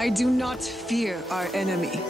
I do not fear our enemy.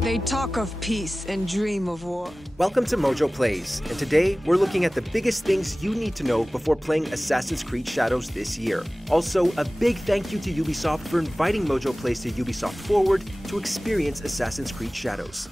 They talk of peace and dream of war. Welcome to Mojo Plays, and today we're looking at the biggest things you need to know before playing Assassin's Creed Shadows this year. Also, a big thank you to Ubisoft for inviting Mojo Plays to Ubisoft Forward to experience Assassin's Creed Shadows.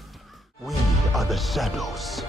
We are the shadows.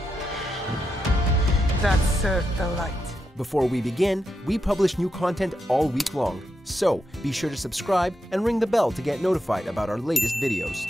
That serve the light. Before we begin, we publish new content all week long, so be sure to subscribe and ring the bell to get notified about our latest videos.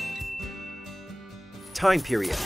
Time period.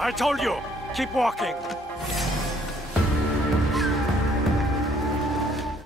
I told you, keep walking.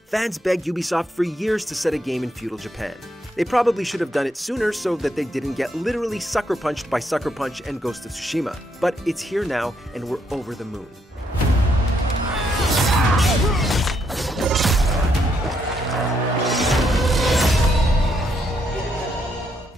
Fans begged Ubisoft for years to set a game in feudal Japan. They probably should have done it sooner so that they didn't get literally sucker punched by Sucker Punch and Ghost of Tsushima. But it's here now, and we're over the moon.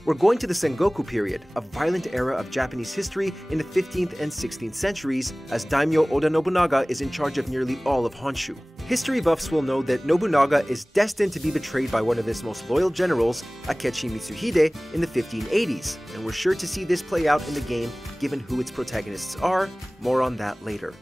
We're going to the Sengoku period, a violent era of Japanese history in the 15th and 16th centuries, as daimyo Oda Nobunaga is in charge of nearly all of Honshu. History buffs will know that Nobunaga is destined to be betrayed by one of his most loyal generals, Akechi Mitsuhide, in the 1580s, and we're sure to see this play out in the game given who its protagonists are. More on that later.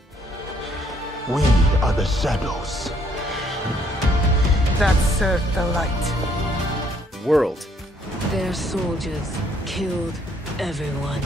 We are the shadows. That serve uh, the light. World. Their soldiers killed everyone.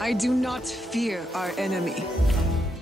I do not fear our enemy.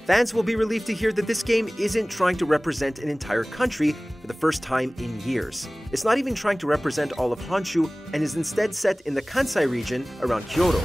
Fans will be relieved to hear that this game isn't trying to represent an entire country for the first time in years. It's not even trying to represent all of Honshu and is instead set in the Kansai region around Kyoto.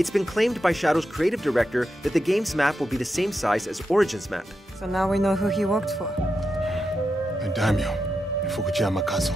It's been claimed by Shadow's creative director that the game's map will be the same size as Origin's map. So now we know who he worked for. And daimyo, Fukujima Kazo.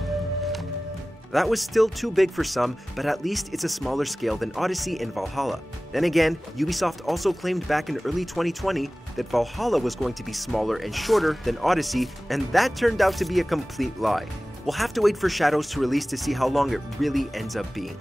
That was still too big for some, but at least it's a smaller scale than Odyssey and Valhalla. Then again, Ubisoft also claimed back in early 2020 that Valhalla was going to be smaller and shorter than Odyssey, and that turned out to be a complete lie. We'll have to wait for Shadows to release to see how long it really ends up being.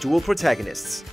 Dual protagonists.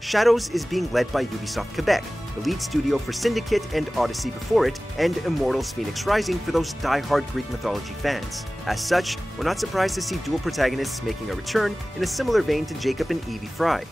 Shadows is being led by Ubisoft Quebec, the lead studio for Syndicate and Odyssey before it, and Immortals Phoenix Rising for those die-hard Greek mythology fans. As such, we're not surprised to see dual protagonists making a return in a similar vein to Jacob and Evie Fry.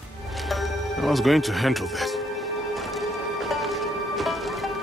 I was going to handle that.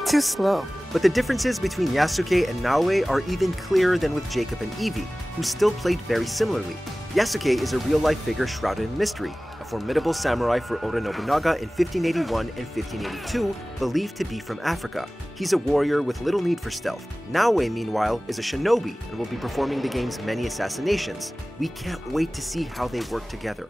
Too slow. But the differences between Yasuke and Naoe are even clearer than with Jacob and Evie, who still played very similarly. Yasuke is a real-life figure shrouded in mystery, a formidable samurai for Oda Nobunaga in 1581 and 1582, believed to be from Africa. He's a warrior with little need for stealth. Naoe, meanwhile, is a shinobi and will be performing the game's many assassinations. We can't wait to see how they work together.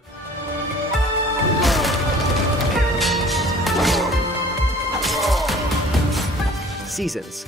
Seasons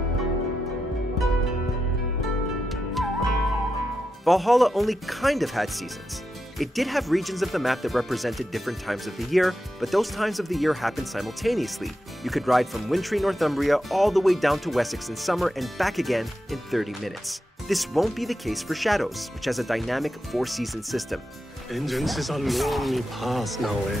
Valhalla only kind of had seasons. It did have regions of the map that represented different times of the year, but those times of the year happened simultaneously. You could ride from wintry Northumbria all the way down to Wessex in summer and back again in 30 minutes. This won't be the case for Shadows, which has a dynamic four-season system. Vengeance is a lonely path now, eh?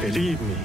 Believe me,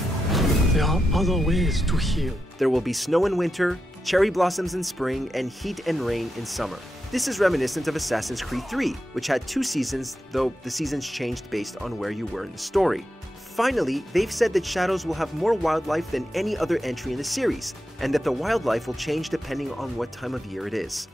there are other ways to heal. There will be snow in winter, cherry blossoms in spring, and heat and rain in summer. This is reminiscent of Assassin's Creed 3, which had two seasons, though the seasons changed based on where you were in the story. Finally, they've said that Shadows will have more wildlife than any other entry in the series, and that the wildlife will change depending on what time of year it is.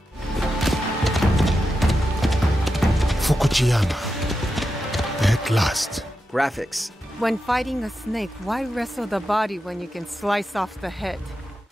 Fukujima. At last. Graphics. When fighting a snake, why wrestle the body when you can slice off the head?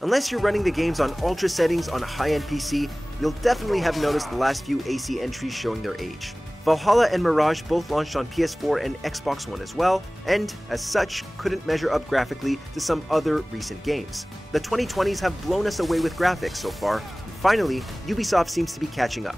Unless you're running the games on ultra settings on a high-end PC, you'll definitely have noticed the last few AC entries showing their age. Valhalla and Mirage both launched on PS4 and Xbox One as well, and as such, couldn't measure up graphically to some other recent games. The 2020s have blown us away with graphics so far, and finally, Ubisoft seems to be catching up.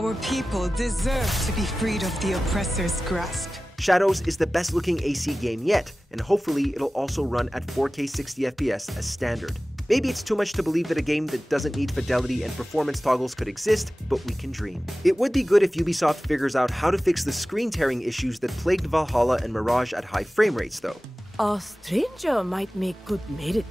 Our people deserve to be freed of the oppressor's grasp. Shadows is the best looking AC game yet, and hopefully it'll also run at 4K 60 FPS as standard. Maybe it's too much to believe that a game that doesn't need fidelity and performance toggles could exist, but we can dream. It would be good if Ubisoft figures out how to fix the screen tearing issues that plagued Valhalla and Mirage at high frame rates, though. A stranger might make good merit,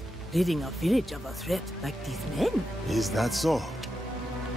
ridding a village of a threat like these men. Is that so?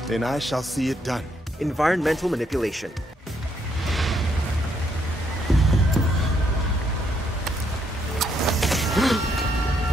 Then I shall see it done. Environmental manipulation.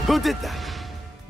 Who did that?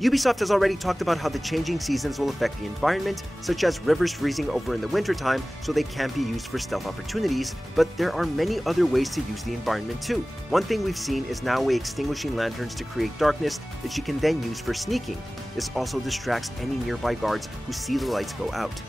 Ubisoft has already talked about how the changing seasons will affect the environment, such as rivers freezing over in the wintertime so they can't be used for stealth opportunities, but there are many other ways to use the environment too. One thing we've seen is Naoe extinguishing lanterns to create darkness that she can then use for sneaking. This also distracts any nearby guards who see the lights go out.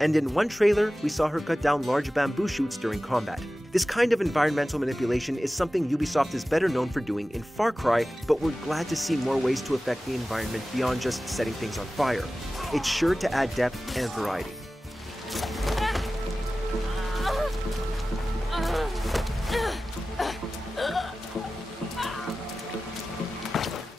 And in one trailer, we saw her cut down large bamboo shoots during combat. This kind of environmental manipulation is something Ubisoft is better known for doing in Far Cry, but we're glad to see more ways to affect the environment beyond just setting things on fire. It's sure to add depth and variety.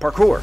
Parkour.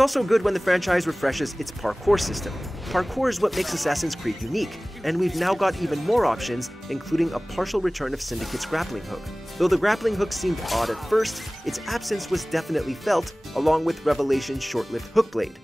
It's also good when the franchise refreshes its parkour system. Parkour is what makes Assassin's Creed unique, and we've now got even more options, including a partial return of Syndicate's grappling hook. Though the grappling hook seemed odd at first, its absence was definitely felt, along with Revelation's short-lived hook blade.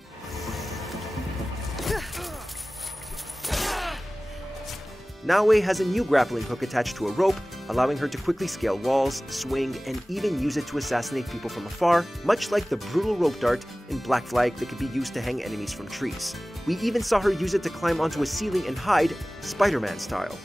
Naoe has a new grappling hook attached to a rope, allowing her to quickly scale walls, swing, and even use it to assassinate people from afar, much like the brutal rope dart in Black Flag that could be used to hang enemies from trees. We even saw her use it to climb onto a ceiling and hide, Spider-Man style.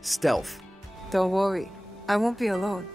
Stealth. Don't worry, I won't be alone.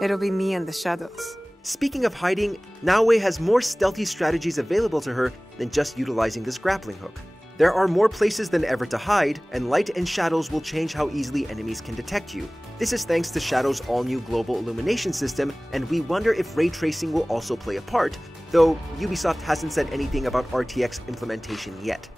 It'll be me and the shadows. Speaking of hiding, Naoe has more stealthy strategies available to her than just utilizing this grappling hook. There are more places than ever to hide, and light and shadows will change how easily enemies can detect you. This is thanks to Shadow's all-new global illumination system, and we wonder if ray tracing will also play a part, though Ubisoft hasn't said anything about RTX implementation yet.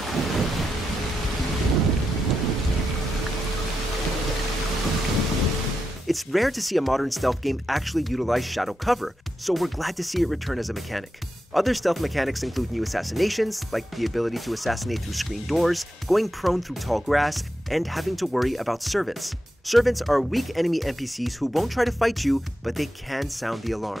It's rare to see a modern stealth game actually utilize shadow cover, so we're glad to see it return as a mechanic. Other stealth mechanics include new assassinations, like the ability to assassinate through screen doors, going prone through tall grass, and having to worry about servants. Servants are weak enemy NPCs who won't try to fight you, but they can sound the alarm.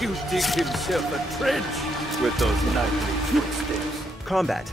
He'll dig himself a trench with those nightly footsteps. Combat.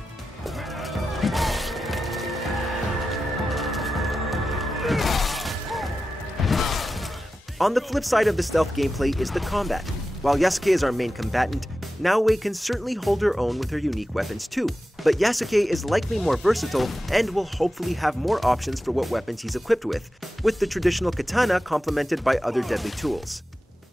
On the flip side of the stealth gameplay is the combat. While Yasuke is our main combatant, Naoe can certainly hold her own with her unique weapons too. But Yasuke is likely more versatile and will hopefully have more options for what weapons he's equipped with, with the traditional katana complemented by other deadly tools.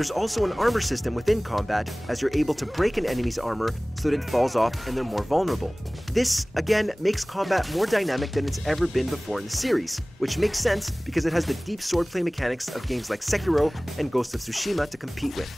There's also an armor system within combat, as you're able to break an enemy's armor so that it falls off and they're more vulnerable. This, again, makes combat more dynamic than it's ever been before in the series, which makes sense because it has the deep swordplay mechanics of games like Sekiro and Ghost of Tsushima to compete with.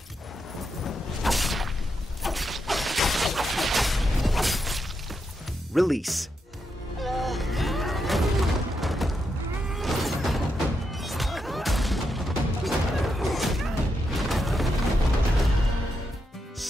Release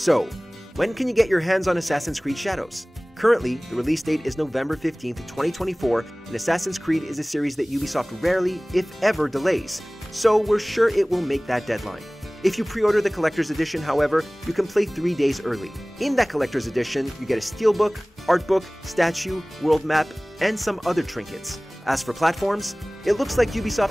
So, when can you get your hands on Assassin's Creed Shadows? Currently, the release date is November 15th, 2024, and Assassin's Creed is a series that Ubisoft rarely, if ever, delays, so we're sure it will make that deadline. If you pre-order the collector's edition, however, you can play 3 days early. In that collector's edition, you get a steelbook, art book, statue, world map, and some other trinkets. As for platforms, it looks like Ubisoft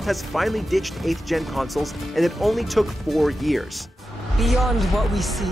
has finally ditched 8th gen consoles, and it only took 4 years. Beyond what we see,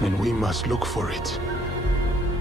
and we must look for it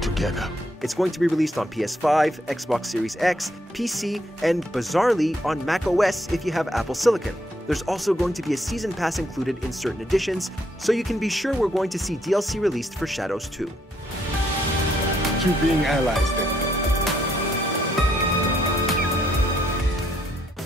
together. It's going to be released on PS5, Xbox Series X, PC, and bizarrely on macOS if you have Apple Silicon. There's also going to be a season pass included in certain editions, so you can be sure we're going to see DLC released for Shadows 2. To being allies then.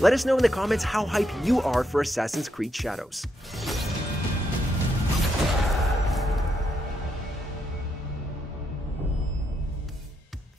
Let us know in the comments how hype you are for Assassin's Creed Shadows.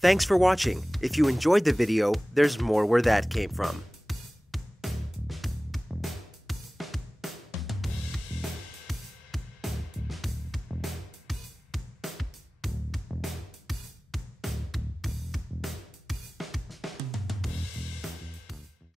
Thanks for watching. If you enjoyed the video, there's more where that came from.